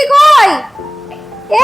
চিংকি কই?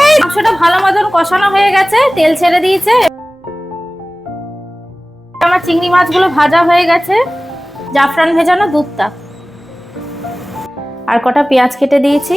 এই মাংসটা ভালো মতন কষানো হয়ে গেছে, তেল ছেড়ে দিয়েছে। আমার চিংড়ি মাছগুলো ভাজা হয়ে গেছে, জাফরান ভেজানো দুধটা। আর কটা পেঁয়াজ কেটে দিয়েছি।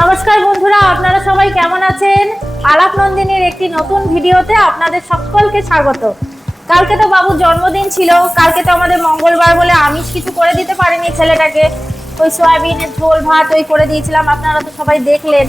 নমস্কার বন্ধুরা, আপনারা সবাই কেমন আছেন? আলাপ নন্দিনীর একটি নতুন ভিডিওতে আপনাদের সকলকে স্বাগত। কালকে তো বাবুর জন্মদিন ছিল, কালকে তো আমাদের মঙ্গলবার বলে আমিষ কিছু করে দিতে পারিনি ছেলেটাকে। ওই সয়াবিনের ঝোল, ভাত ওই করে দিয়েছিলাম, আপনারা তো সবাই দেখলেন।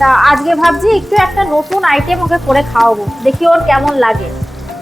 তা আজকে ভাবছি একটু একটা নতুন আইটেম ওকে করে খাওয়াবো, দেখি ওর কেমন লাগে।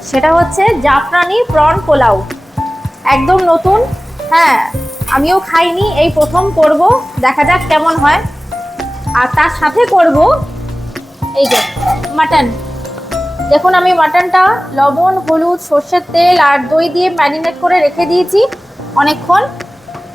সেটা হচ্ছে জাফরানি প্রন পোলাও। একদম নতুন হ্যাঁ আমিও খাইনি, এই প্রথম করব, দেখা যাক কেমন হয়। আর তার সাথে করব এই যে, মাটন। দেখুন, আমি মাটনটা লবণ, হলুদ, সর্ষের তেল আর দই দিয়ে ম্যারিনেট করে রেখে দিয়েছি অনেকক্ষণ।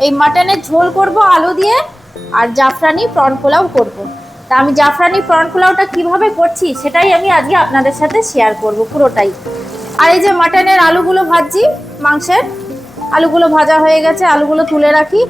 এই মাটনের ঝোল করব আলু দিয়ে আর জাফরানি প্রন পোলাও করব। তা আমি জাফরানি প্রন পোলাওটা কীভাবে করছি সেটাই আমি আজকে আপনাদের সাথে শেয়ার করব পুরোটাই। আর এই যে মাটনের আলুগুলো ভাজছি, মাংসের, আলুগুলো ভাজা হয়ে গেছে, আলুগুলো তুলে রাখি।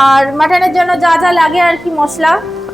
আর মাটনের জন্য যা যা লাগে আর কি মশলা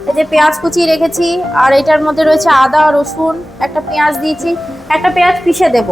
এই যে পেঁয়াজ কুচি রেখেছি, আর এটার মধ্যে রয়েছে আদা, রসুন, একটা পেঁয়াজ দিয়েছি। একটা পেঁয়াজ পিষে দেব।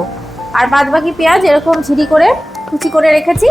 আর বাদ বাকি পেঁয়াজ এরকম ঝিরি করে, কুচি করে রেখেছি,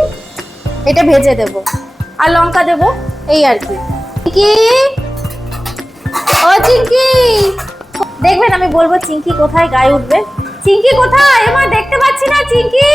এটা ভেজে দেব। আর লঙ্কা দেব, এই আর কি। চিঙ্কি ও চিঙ্কি দেখবেন, আমি বলব চিঙ্কি কোথায় গায়ে উঠবে। চিঙ্কি কোথায়? এবার দেখতে পাচ্ছি না চিঙ্কি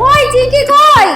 কই চিঙ্কি কই?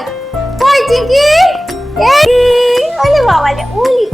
কই চিঙ্কি এই! ওলে বাবা উলি।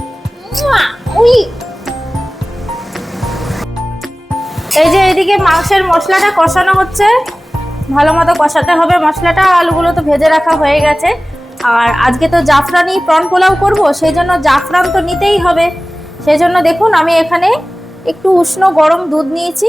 এই যে এদিকে মাংসের মশলাটা কষানো হচ্ছে। ভালো মতো কষাতে হবে মশলাটা, আলুগুলো তো ভেজে রাখা হয়ে গেছে। আর আজকে তো জাফরানি প্রন পোলাও করব, সেই জন্য জাফরান তো নিতেই হবে। সেই জন্য দেখুন, আমি এখানে একটু উষ্ণ গরম দুধ নিয়েছি।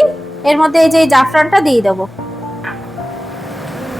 এর মধ্যে এই যে জাফরানটা দিয়ে দেবো।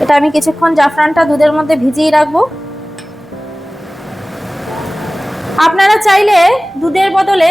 এটা আমি কিছুক্ষণ জাফরানটা দুধের মধ্যে ভিজিয়ে রাখব। আপনারা চাইলে দুধের বদলে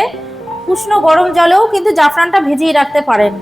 উষ্ণ গরম জলেও কিন্তু জাফরানটা ভিজিয়ে রাখতে পারেন।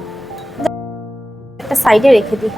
একটা সাইডে রেখে দিই।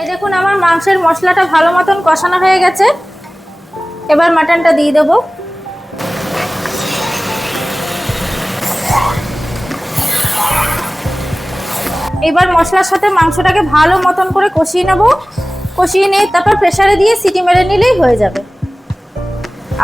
এই দেখুন, আমার মাংসের মশলাটা ভালো মতন কষানো হয়ে গেছে। এবার মাটনটা দিয়ে দেবো। এবার মশলার সাথে মাংসটাকে ভালো মতন করে কষিয়ে নেব। কষিয়ে নিয়ে তারপর প্রেসারে দিয়ে সিটি মেরে নিলেই হয়ে যাবে।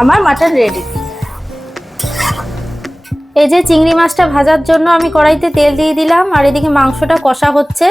আমার মাটন রেডি এই যে চিংড়ি মাছটা ভাজার জন্য আমি কড়াইতে তেল দিয়ে দিলাম, আর এদিকে মাংসটা কষা হচ্ছে।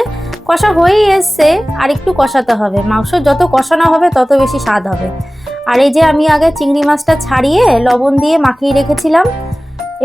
কষা হয়েই এসছে, আর একটু কষাতে হবে। মাংস যত কষানো হবে, তত বেশি স্বাদ হবে। আর এই যে আমি আগে চিংড়ি মাছটা ছাড়িয়ে লবণ দিয়ে মাখিয়ে রেখেছিলাম।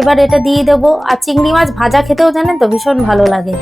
এবার এটা দিয়ে দেবো। আর চিংড়ি মাছ ভাজা খেতেও জানেন তো, ভীষণ ভালো লাগে।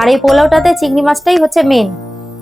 আর এই পোলাওটাতে চিংড়ি মাছটাই হচ্ছে মেন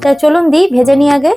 তাই চলুন দিই ভেজে নিই আগে।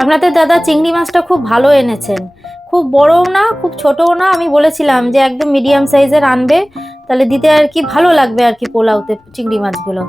আপনাদের দাদা চিংড়ি মাছটা খুব ভালো এনেছেন। খুব বড়ও না, খুব ছোটও না, আমি বলেছিলাম যে একদম মিডিয়াম সাইজের আনবে। তাহলে দিতে আর কি ভালো লাগবে আর কি পোলাওতে চিংড়ি মাছগুলো।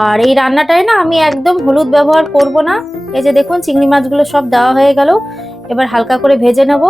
আর এই রান্নাটায় না আমি একদম হলুদ ব্যবহার করব না। এই যে দেখুন চিংড়ি মাছগুলো সব দেওয়া হয়ে গেল। এবার হালকা করে ভেজে নেব।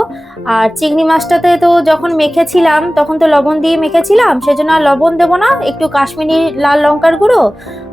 আর চিংড়ি মাছটাতে তো যখন মেখেছিলাম, তখন তো লবণ দিয়ে মেখেছিলাম, সেজন্য আর লবণ দেবো না। একটু কাশ্মীরি লাল লঙ্কার গুঁড়ো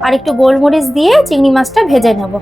আর একটু গোলমরিচ দিয়ে চিংড়ি মাছটা ভেজে নেব।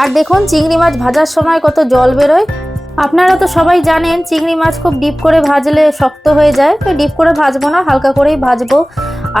আর দেখুন চিংড়ি মাছ ভাজার সময় কত জল বেরোয়। আপনারা তো সবাই জানেন, চিংড়ি মাছ খুব ডিপ করে ভাজলে শক্ত হয়ে যায়, তো ডিপ করে ভাজবো না, হালকা করেই ভাজবো।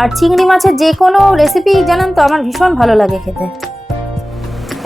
আর চিংড়ি মাছের যে কোনো রেসিপি জানেন তো, আমার ভীষণ ভালো লাগে খেতে।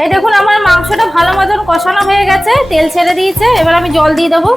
এই দেখুন, আমার মাংসটা ভালো মতন কষানো হয়ে গেছে, তেল ছেড়ে দিয়েছে, এবার আমি জল দিয়ে দেবো।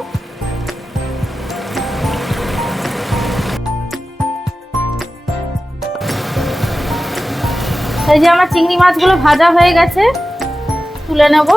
এই যে আমার চিংড়ি মাছগুলো ভাজা হয়ে গেছে, তুলে নেব।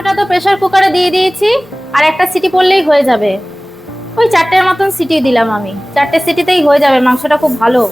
মাংসটা তো প্রেসার কুকারে দিয়ে দিয়েছি, আর একটা সিটি পড়লেই হয়ে যাবে। ওই চারটের মতন সিটি দিলাম আমি। চারটে সিটিতেই হয়ে যাবে, মাংসটা খুব ভালো।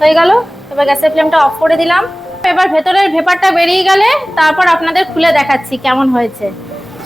হয়ে গেল, এবার গ্যাসের ফ্লেমটা অফ করে দিলাম। এবার ভেতরের ভেপারটা বেরিয়ে গেলে তারপর আপনাদের খুলে দেখাচ্ছি কেমন হয়েছে।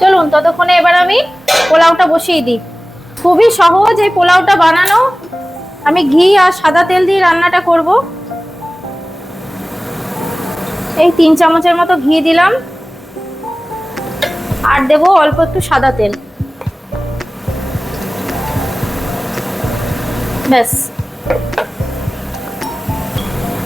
চলুন, ততক্ষণে এবার আমি পোলাওটা বসিয়ে দিই। খুবই সহজ এই পোলাওটা বানানো। আমি ঘি আর সাদা তেল দিয়ে রান্নাটা করব। এই তিন চামচের মতো ঘি দিলাম। আর দেবো অল্প একটু সাদা তেল। ব্যাস।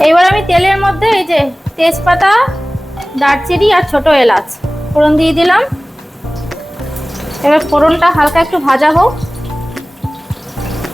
এবার আমি তেলের মধ্যে এই যে তেজপাতা, দারচিনি আর ছোট এলাচ ফোড়ন দিয়ে দিলাম। এবার ফোড়নটা হালকা একটু ভাজা হোক।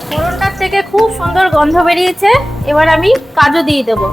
ফোড়নটার থেকে খুব সুন্দর গন্ধ বেরিয়েছে। এবার আমি কাজু দিয়ে দেবো।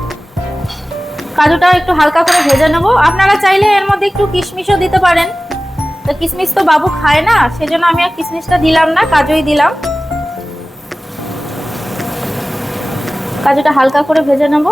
কাজুটা একটু হালকা করে ভেজে নেব। আপনারা চাইলে এর মধ্যে একটু কিশমিশও দিতে পারেন। তো কিশমিশ তো বাবু খায় না, সেজন্য আমি আর কিশমিশটা দিলাম না, কাজুই দিলাম। কাজুটা হালকা করে ভেজে নেব।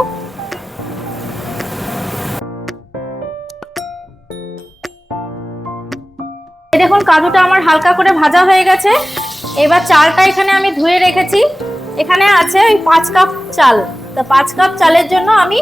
দেখুন, কাজুটা আমার হালকা করে ভাজা হয়ে গেছে। এবার চালটা এখানে আমি ধুয়ে রেখেছি। এখানে আছে ওই পাঁচ কাপ চাল। তা পাঁচ কাপ চালের জন্য আমি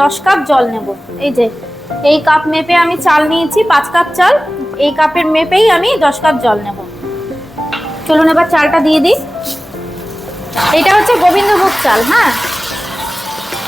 দশ কাপ জল নেব। এই যে, এই কাপ মেপে আমি চাল নিয়েছি, পাঁচ কাপ চাল। এই কাপের মেপেই আমি দশ কাপ জল নেব। চলুন এবার চালটা দিয়ে দিই। এটা হচ্ছে গোবিন্দভোগ চাল হ্যাঁ?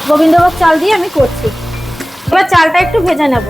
গোবিন্দভোগ চাল দিয়ে আমি করছি। এবার চালটা একটু ভেজে নেব।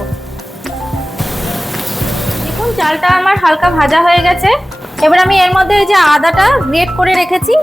দেখুন, চালটা আমার হালকা ভাজা হয়ে গেছে। এবার আমি এর মধ্যে এই যে আদাটা গ্রেট করে রেখেছি।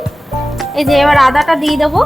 এই যে, এবার আদাটা দিয়ে দেবো।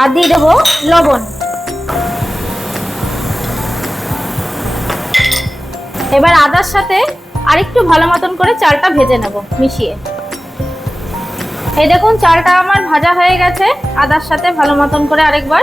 আর দিয়ে দেবো লবণ। এবার আদার সাথে আরেকটু ভালো মতন করে চালটা ভেজে নেব, মিশিয়ে। এই দেখুন, চালটা আমার ভাজা হয়ে গেছে। আদার সাথে ভালো মতন করে আরেকবার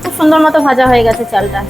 খুব সুন্দর মতো ভাজা হয়ে গেছে চালটা।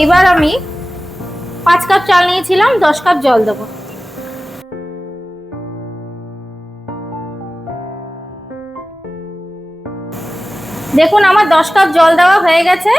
এইবার আমি পাঁচ কাপ চাল নিয়েছিলাম, দশ কাপ জল দেবো। দেখুন, আমার দশ কাপ জল দেওয়া হয়ে গেছে।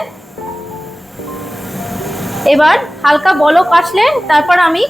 এবার হালকা বলক আসলে তারপর আমি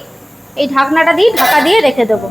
এই ঢাকনাটা দিয়ে ঢাকা দিয়ে রেখে দেবো।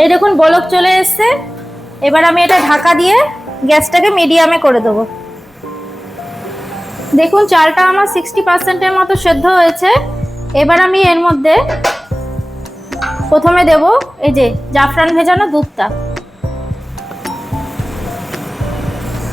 এই দেখুন, বলক চলে এসছে। এবার আমি এটা ঢাকা দিয়ে গ্যাসটাকে মিডিয়ামে করে দেবো। দেখুন, চালটা আমার সিক্সটি পার্সেন্টের মতো সেদ্ধ হয়েছে। এবার আমি এর মধ্যে প্রথমে দেব এই যে জাফরান ভেজানো দুধটা।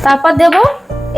তারপর দেব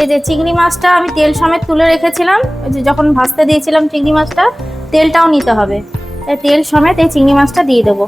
এই যে চিংড়ি মাছটা আমি তেল সমেত তুলে রেখেছিলাম। ওই যে যখন ভাজতে দিয়েছিলাম চিংড়ি মাছটা, তেলটাও নিতে হবে। তাই তেল সমেত এই চিংড়ি মাছটা দিয়ে দেবো।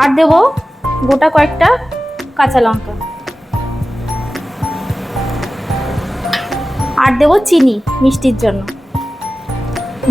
আর দেব গোটা কয়েকটা কাঁচা লঙ্কা। আর দেব চিনি মিষ্টির জন্য।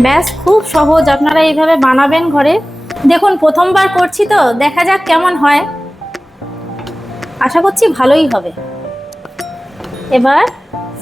ব্যাস, খুব সহজ। আপনারা এইভাবে বানাবেন ঘরে। দেখুন, প্রথমবার করছি তো, দেখা যাক কেমন হয়। আশা করছি ভালোই হবে। এবার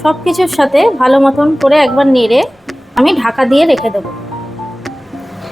সব কিছুর সাথে ভালো মতন করে একবার নেড়ে আমি ঢাকা দিয়ে রেখে দেবো।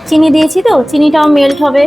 চিনি দিয়েছি তো, চিনিটাও মেল্ট হবে,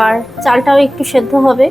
আর চালটাও একটু সেদ্ধ হবে।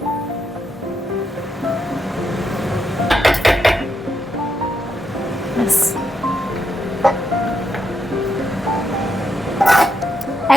ব্যাস।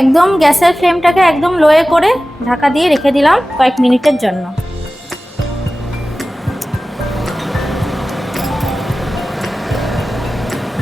একদম গ্যাসের ফ্লেমটাকে একদম লোয়ে করে ঢাকা দিয়ে রেখে দিলাম কয়েক মিনিটের জন্য।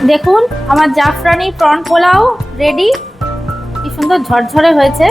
দেখুন, আমার জাফরানি প্রন পোলাও রেডি। কি সুন্দর ঝরঝরে হয়েছে।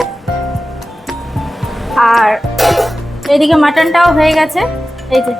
আর এদিকে মাটনটাও হয়ে গেছে। এই যে।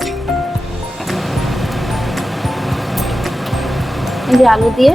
এই যে আলু দিয়ে।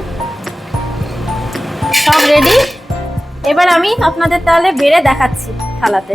সব রেডি। এবার আমি আপনাদের তাহলে বেড়ে দেখাচ্ছি থালাতে।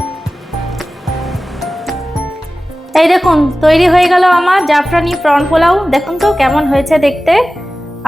এই দেখুন, তৈরি হয়ে গেল আমার জাফরানি প্রন পোলাও। দেখুন তো কেমন হয়েছে দেখতে।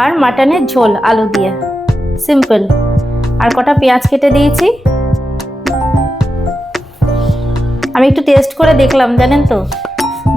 আর মাটনের ঝোল, আলু দিয়ে। সিম্পল আর কটা পেঁয়াজ কেটে দিয়েছি। আমি একটু টেস্ট করে দেখলাম, জানেন তো?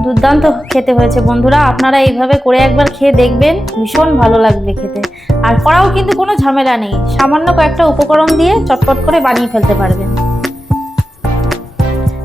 দুর্দান্ত খেতে হয়েছে বন্ধুরা। আপনারা এইভাবে করে একবার খেয়ে দেখবেন, ভীষণ ভালো লাগবে খেতে। আর করাও কিন্তু কোনো ঝামেলা নেই। সামান্য কয়েকটা উপকরণ দিয়ে চটপট করে বানিয়ে ফেলতে পারবেন।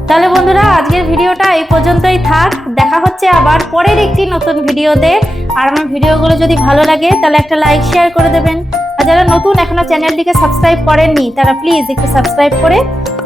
তাহলে বন্ধুরা, আজকের ভিডিওটা এই পর্যন্তই থাক। দেখা হচ্ছে আবার পরের একটি নতুন ভিডিওতে। আর আমার ভিডিওগুলো যদি ভালো লাগে, তাহলে একটা লাইক, শেয়ার করে দেবেন। আর যারা নতুন এখনও চ্যানেলটিকে সাবস্ক্রাইব করেননি, তারা প্লিজ একটু সাবস্ক্রাইব করে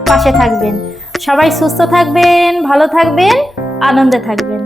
পাশে থাকবেন। সবাই সুস্থ থাকবেন, ভালো থাকবেন। আনন্দে থাকবেন।